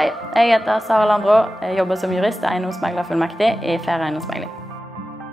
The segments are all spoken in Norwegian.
Hei, jeg heter Sara Landro. Jeg jobber som jurist og eiendomsmeglerfullmektig i Fair eiendomsmegling.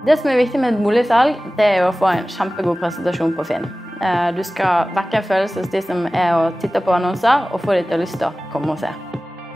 Det som er viktig med et boligsalg, det er å få en kjempegod presentasjon på Finn. Eh, du skal vekke en følelse hos de som er og titter på annonser, og få de til å lyst til å komme og se.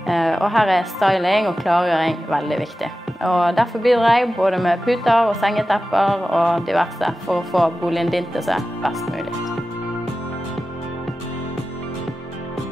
Eh, og her er styling og klargjøring veldig viktig. Og Derfor bidrar jeg både med puter og sengetepper og diverse for å få boligen din til å se best mulig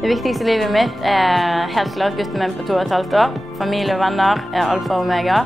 Det viktigste i livet mitt er helt klart gutten min på to og et halvt år. Familie og venner er alfa og omega,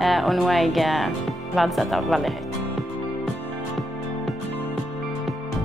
eh, og noe jeg eh, verdsetter veldig høyt.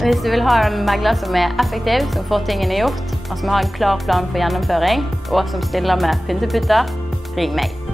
Hvis du vil ha en megler som er effektiv, som får tingene gjort, og som har en klar plan for gjennomføring, og som stiller med pynteputter, ring meg.